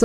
ส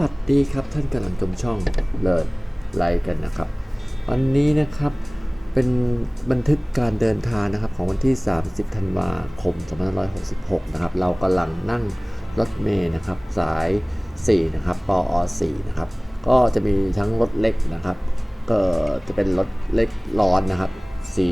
วัสดีครับท่านกำลังชมช่องเลิศไลฟ์กันนะครับ วันนี้นะครับเป็นบันทึกการเดินทางนะครับของวันที่ 30 ธันวาคม 2566 นะครับ เรากำลังนั่งรถเมล์นะครับสาย 4 นะครับปอ4นะครับ ก็จะมีทั้งรถเล็กนะครับก็จะเป็นรถเล็กร้อนนะครับ สี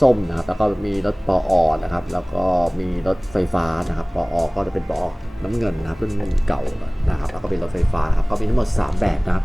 ส้มนะครับ แล้วก็มีรถปออนะครับ แล้วก็มีรถไฟฟ้านะครับปออก็จะเป็นปอน้ำเงินนะครับรุ่นเก่านะครับ แล้วก็เป็นรถไฟฟ้านะครับ ก็มีทั้งหมด 3 แบบนะครับ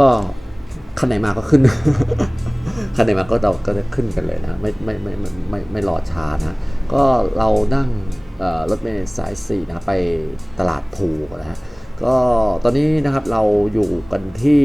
ก็คันไหนมาก็ขึ้น คันไหนมาก็เราก็จะขึ้นกันเลยนะ ไม่ไม่ไม่ไม่ไม่ไม่รอช้านะ ก็เรานั่งรถเมล์สาย4นะไปตลาดภูนะฮะ ก็ตอนนี้นะครับเราอยู่กันที่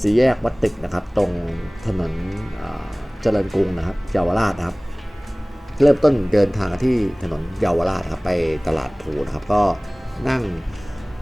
สีแยกวัดตึกนะครับ ตรงถนนเจริญกรุงนะครับเยาวราชนะครับ เริ่มต้นเดินทางที่ถนนเยาวราชครับไปตลาดภูนะครับ ก็นั่ง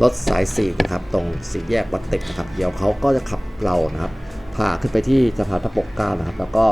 รถสายสี่นะครับ ตรงสีแยกวัดตึกนะครับ เดี๋ยวเขาก็จะขับเรานะครับพาขึ้นไปที่สะพานพระปกเกล้านะครับ แล้วก็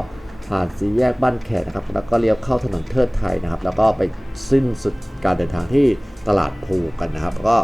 ผ่านสีแยกบ้านแขกนะครับ แล้วก็เลี้ยวเข้าถนนเทิดไทยนะครับ แล้วก็ไปสิ้นสุดการเดินทางที่ตลาดภูกันนะครับ ก็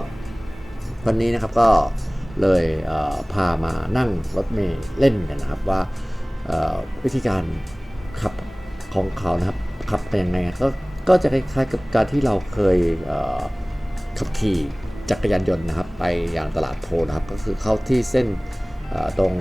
วันนี้นะครับก็ เลยพามานั่งรถเมล์เล่นกันนะครับว่าวิธีการขับของเขานะครับขับไปยังไงก็ก็จะคล้ายๆกับการที่เราเคยเขับขี่จักรยานยนต์นะครับ ไปอยังตลาดโพนะครับ ก็คือเข้าที่เส้นตรง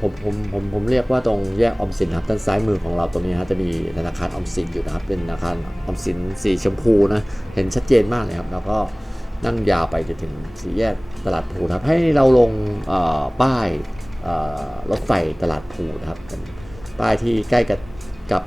ผมผมผมผมเรียกว่าตรงแยกออมสินครับด้านซ้ายมือของเราตรงนี้นะจะมีธนาคารออมสินอยู่นะครับ เป็นธนาคารออมสินสีชมพูนะเห็นชัดเจนมากเลยครับ แล้วก็ นั่งยาวไปจนถึงสี่แยกตลาดภูนะครับ ให้เราลงป้ายรถไฟตลาดภูนะครับเป็นป้ายที่ใกล้กับกับ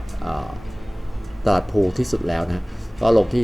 ตลาดภูที่สุดแล้วนะก็ลงที่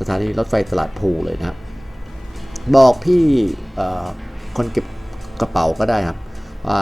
สถานีรถไฟตลาดภูเลยนะครับบอกพี่คนเก็บกระเป๋าก็ได้ครับว่า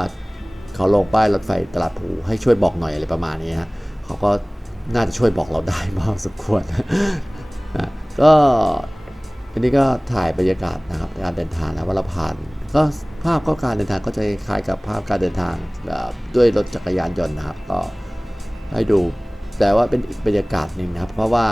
เขาลงป้ายรถไฟตลาดภูให้ช่วยบอกหน่อยอะไรประมาณนี้ฮะเขาก็น่าจะช่วยบอกเราได้มากสมควรนะก็ อันนี้ก็ถ่ายบรรยากาศนะครับการเดินทางนะว่าเราผ่าน ก็ภาพก็การเดินทางก็จะคล้ายกับภาพการเดินทางแบบด้วยรถจักรยานยนต์นะครับก็ให้ดูแต่ว่าเป็นอีกบรรยากาศหนึ่งนะครับ เพราะว่า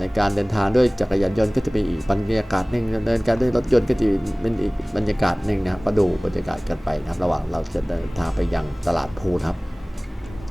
ในการเดินทางด้วยจักรยานยนต์ก็จะเป็นอีกบรรยากาศหนึ่งเดินการด้วยรถยนต์ก็จะเป็นอีกบรรยากาศหนึ่งนะครับก็ดูบรรยากาศกันไปนะครับ ระหว่างเราจะเดินทางไปยังตลาดภูนครับ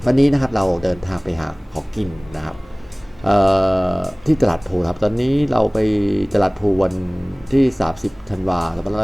วันนี้นะครับเราเดินทางไปหาของกินนะครับ ที่ตลาดภูครับ ตอนนี้เราไปตลาดภูวันที่ 30ธันวา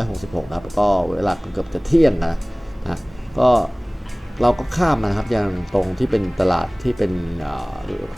คม2566 นะครับ ก็เวลาเกือบจะเที่ยงนะนะก็เราก็ข้ามมานะครับอย่างตรงที่เป็นตลาดที่เป็นอ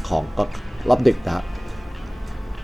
ของก็รอบดึกนะครับ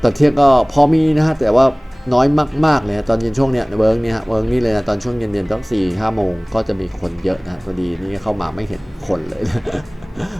ตอนเที่ยงก็พอมีนะฮะแต่ว่าน้อยมากๆเลยตอนเย็นช่วงเนี้ยเวิร์กเนี่ยฮะเวิร์กนี่เลยนะตอนช่วงเย็นๆต้องสี่ห้าโมงก็จะมีคนเยอะนะฮะพอดีนี่เข้ามาไม่เห็นคนเลยนะ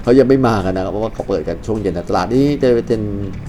เขายังไม่มากันนะครับเพราะว่าเขาเปิดกันช่วงเย็นนะตลาดนี้จะเป็น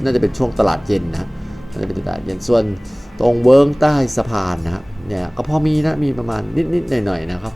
น่าจะเป็นช่วงตลาดเย็นนะน่าจะเป็นตลาดเย็นส่วนตรงเวิร์กใต้สะพานนะเนี่ยก็พอมีนะมีประมาณนิดๆหน่อยๆนะครับ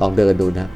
ลองเดินดูนะ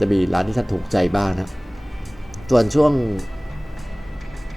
จะมีร้านที่ท่านถูกใจบ้างนะส่วนช่วง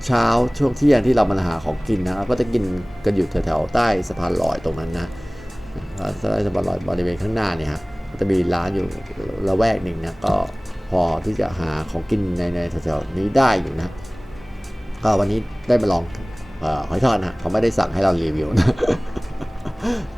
เช้าช่วงเที่ยงที่เรามาหาของกินนะครับก็จะกินกันอยู่แถวๆใต้สะพานลอยตรงนั้นนะใต้สะพานลอยบริเวณข้างหน้าเนี่ยฮะจะมีร้านอยู่ละแวกหนึ่งนะก็ อที่จะหาของกินในในแถวๆนี้ได้อยู่นะก็วันนี้ได้มาลองอหอยทอดนะเขาไม่ได้สั่งให้เรารีวิวนะ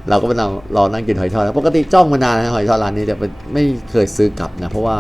เราก็ไปลองรอนั่งกินหอยทอดนะปกติจ้องมานานนะหอยทอดร้านนี้แต่ไม่เคยซื้อกลับนะเพราะว่า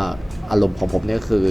อารมณ์ของผมเนี่ยคือ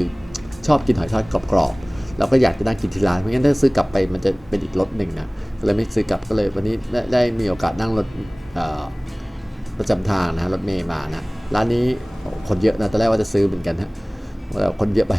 ชอบกินหอยทอดกรอบๆแล้วก็อยากจะนั่งกินที่ร้านเพราะงั้นถ้าซื้อกลับไปมันจะเป็นอีกรสหนึ่งนะก็เลยไม่ซื้อกลับก็เลยวันนี้ได้ไดมีโอกาสนั่งรถประจำทางนะรถเมย์มานะร้านนี้คนเยอะนะตอนแรกว่าจะซื้อเหมือนกันนะ คนเยอะไป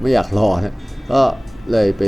ไม่อยากรอนะก็เลยไป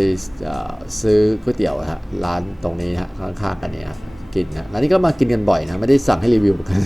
ซื้อก๋วยเตี๋ยวฮะร้านตรงนี้ฮะข้างๆกันเนี่ยกินนะร้านนี้ก็มากินกันบ่อยนะไม่ได้สั่งให้รีวิวกัน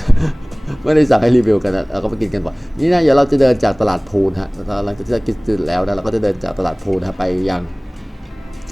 ไม่ได้สั่งให้รีวิวกันนะเราก็ไปกินกันบ่อยนี่นะเดี๋ยวเราจะเดินจากตลาดพูนฮะหลังจากที่เรากินเสร็จแล้วนะเราก็จะเดินจากตลาดพูนนะไปยัง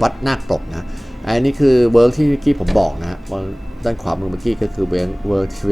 วัดนาคปกนะอันนี้คือเวิร์กที่เมื่อกี้ผมบอกนะฮะเวิร์ก ด้านขวามือเมื่อกี้ก็คือเวิร์กเวิร์ที่เ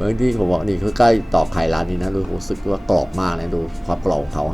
วิร์กที่ผมบอกนี่คือใกล้ต่อไข่ร้านนี้นะดูรู้สึกว่ากรอบมากเลยดูความกรอบของเขา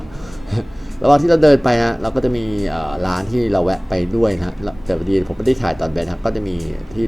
ระหว่างที่เราเดินไปนะเราก็จะมีร้านที่เราแวะไปด้วยนะแต่พอดีผมไม่ได้ถ่ายตอนเบนครับก็จะมีที่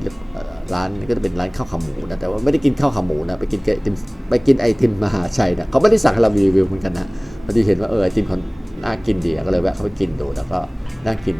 ร้านก็จะเป็นร้านข้าวขาหมูนะแต่ว่าไม่ได้กินข้าวขาหมูนะไปกินไอติมไปกินไอติมมหาชัยนะเขาไม่ได้สั่งให้เรารีวิวเหมือนกันนะพอดีเห็นว่าเออไอติมเขาน่ากินดีก็เลยแวะเข้าไปกินดูแล้วก็นั่งกิน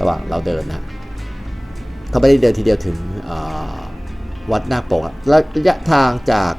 ระหว่างเราเดินนะ เขาไม่ได้เดินทีเดียวถึงวัดนาคปกะระยะทางจาก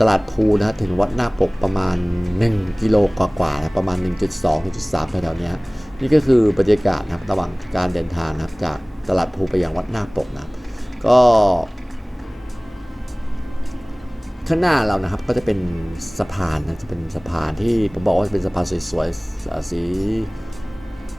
ตลาดภูนะถึงวัดนาคปกประมาณ 1 กิโลกว่าๆนะประมาณ 1.2 1.3แถวๆเนี้ยนี่ก็คือบรรยากาศนะครับระหว่างการเดินทางนะครับจากตลาดภูไปยังวัดนาคปกนะก็ข้างหน้าเรานะครับก็จะเป็นสะพานนะจะเป็นสะพานที่ผมบอกว่าเป็นสะพานสวยๆสี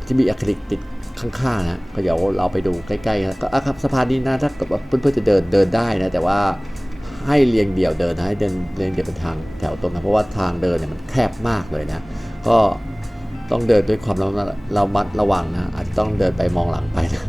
ที่มีอะคริลิกติด ข้างๆนะก็เดี๋ยวเราไปดูใกล้ๆนะก็อะครับสะพานนี้นะถ้าเกิดว่าเพื่อนๆจะเดินเดินได้นะแต่ว่าให้เรียงเดี่ยวเดินนะให้เดินเรียงเดี่ยวเป็นทางแถวตรงนะเพราะว่าทางเดินเนี่ยมันแคบมากเลยนะ ก็ต้องเดินด้วยความระมัดระมัดระวังนะอาจจะต้องเดินไปมองหลังไปนะ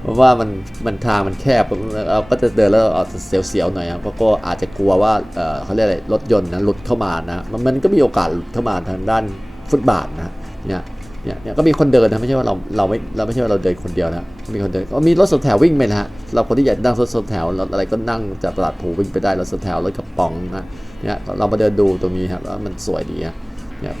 เพราะว่ามันมันทางมันแคบเราก็จะเดินแล้วอาจจะเสียวๆหน่อยครับเพราะก็อาจจะกลัวว่าเออเขาเรียกอะไรรถยนต์นะหลุดเข้ามานะมันมันก็มีโอกาสหลุดเข้ามาทางด้านฟุตบาทนะเนี่ย เนี่ยเนี่ยก็มีคนเดินนะไม่ใช่ว่าเราเราไม่เราไม่ใช่ว่าเราเดินคนเดียวนะมีคนเดินก็มีรถสองแถววิ่งไปนะฮะเราคนที่อยากนั่งรถสองแถวรถอะไรก็นั่งจากตลาดผูวิ่งไปได้รถสองแถวรถกระป๋องนะเนี่ยเรามาเดินดูตรงนี้ครับแล้วมันสวยดีอะเนี่ยเ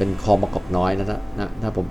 ป็นคลองมะกอกน้อยนะนะนะถ้าผม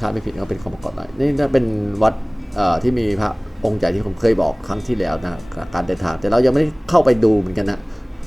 คาดไม่ผิดก็เป็นคลองมะกอกน้อยนี่ถ้าเป็นวัดเอ่อที่มีพระองค์ใหญ่ที่ผมเคยบอกครั้งที่แล้วนะการเดินทางแต่เรายังไม่ได้เข้าไปดูเหมือนกันนะ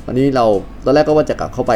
วันนี้เราตอนแรกก็ว่าจะกะเข้าไป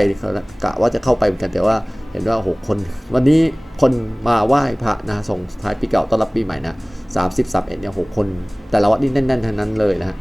กะว่าจะเข้าไปเหมือนกันแต่ว่า เห็นว่าโหคน วันนี้คนมาไหว้พระนะส่งท้ายปีเก่าต้อนรับปีใหม่นะสามสิบสามเอ็ดเนี่ยโหคน แต่ละวัดนี่แน่นๆทั้งนั้นเลยนะฮะ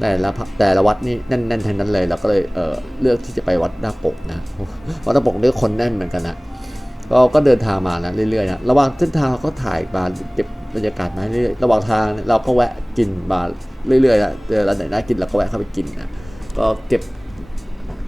แต่ละพระแต่ละวัดนี่แน่นๆทั้งนั้นเลยเราก็เลยเออเลือกที่จะไปวัดหน้าปกนะวัดหน้าปกเนี่ยคนแน่นเหมือนกันนะก็ก็เดินทางมานะเรื่อยๆนะระหว่างเส้นทางเราก็ถ่ายมาเก็บบรรยากาศมาเรื่อยๆระหว่างทางเนี่ยเราก็แวะกินมาเรื่อยๆนะเจอร้านไหนน่ากินเราก็แวะเข้าไปกินนะก็เก็บ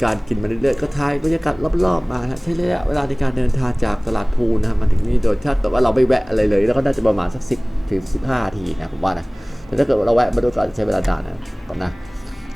การกินมาเรื่อยๆก็ถ่ายบรรยากาศรอบๆมาใช้ระยะเวลาในการเดินทางจากตลาดภูนะมาถึงนี่โดยถ้าเกิดว่าเราไม่แวะอะไรเลยแล้วก็น่าจะประมาณสักสิบถึงสิบห้าทีนะผมว่านะแต่ถ้าเกิดเราแวะมาด้วยก็อาจจะใช้เวลานานนะก่อนนะ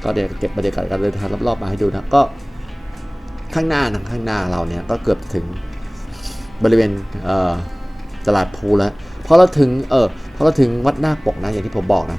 ก็เดี๋ยวเก็บบรรยากาศการเดินทางรอบๆมาให้ดูนะก็ข้างหน้านะข้างหน้าเราเนี่ยก็เกือบถึงบริเวณเอ่อตลาดภูแล้วพอเราถึงเออพอเราถึงวัดนาคปกนะอย่างที่ผมบอกนะ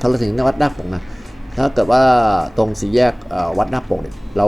พอเราถึงวัดนาคปกนะ ถ้าเกิดว่าตรงสี่แยกวัดนาปกเนี่ยเรา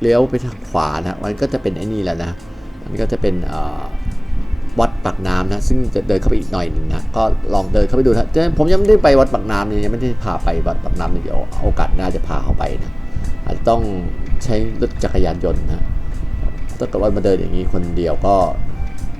เลี้ยวไปทางขวานะมันก็จะเป็นไอ้นี่แหละนะมันก็จะเป็นวัดปากน้ำนะซึ่งจะเดินเข้าไปอีกหน่อยนึงนะก็ลองเดินเข้าไปดูนะผมยังไม่ได้ไปวัดปากน้ำเนี่ยยังไม่ได้พาไปวัดปากน้ำเนี่ยเดี๋ยวโอกาสหน้าจะพาเขาไปนะอาจจะต้องใช้รถจักรยานยนต์นะถ้าเกิดว่ามาเดินอย่างนี้คนเดียวก็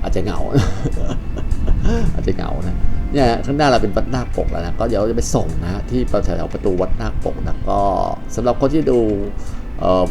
อาจจะเหงา อาจจะเหงานะ เนี่ยข้างหน้าเราเป็นวัดนาคปกแล้วนะก็เดี๋ยวจะไปส่งนะที่แถวประตูวัดนาคปกนะก็สำหรับคนที่ดู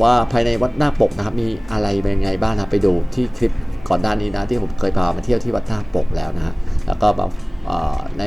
ว่าภายในวัดนาคปกนะครับมีอะไรเป็นยังไงบ้างนะไปดูที่คลิปก่อนหน้านนี้นะที่ผมเคยพามาเที่ยวที่วัดนาคปกแล้วนะฮะแล้วก็มาเอ่อใน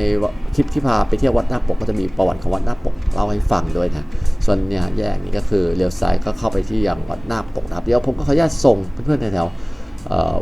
คลิปที่พาไปเที่ยววัดนาคปกก็จะมีประวัติของวัดนาคปกเล่าให้ฟังด้วยนะส่วนเนี่ยแยกนี้ก็คือเลี้ยวซ้ายก็เข้าไปที่ยังวัดนาคปกนะครับเดี๋ยวผมก็ขออนุญาตส่งเพื่อนๆแถว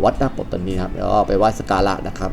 วัดนาคปกตอนนี้นะครับแล้วก็ไปไหว้สักการะนะครับ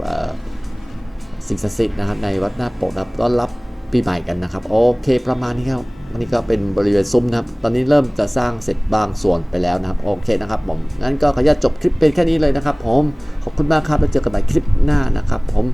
สิ่งศักดิ์สิทธิ์นะครับในวัดนาคปกนะครับต้อนรับปีใหม่กันนะครับ โอเคประมาณนี้ครับวันนี้ก็เป็นบริเวณซุ้มนะครับ ตอนนี้เริ่มจะสร้างเสร็จบางส่วนไปแล้วนะครับ โอเคนะครับผมงั้นก็ขออนุญาตจบคลิปเป็นแค่นี้เลยนะครับ ผมขอบคุณมากครับแล้วเจอกันใหม่คลิปหน้านะครับผม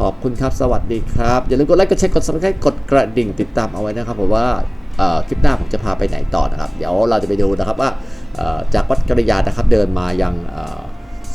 ขอบคุณครับสวัสดีครับ อย่าลืมกดไลค์กดแชร์กด subscribe กดกระดิ่งติดตามเอาไว้นะครับผมว่าเอ่อคลิปหน้าผมจะพาไปไหนต่อนะครับ เดี๋ยวเราจะไปดูนะครับว่าจากวัดกระยานะครับเดินมายัง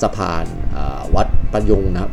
สะพานวัดประยงนะครับ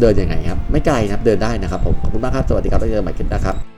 เดินยังไงครับ ไม่ไกลนะครับ เดินได้นะครับผม ขอบคุณมากครับ สวัสดีครับแล้วเจอกันใหม่คลิปหน้าครับ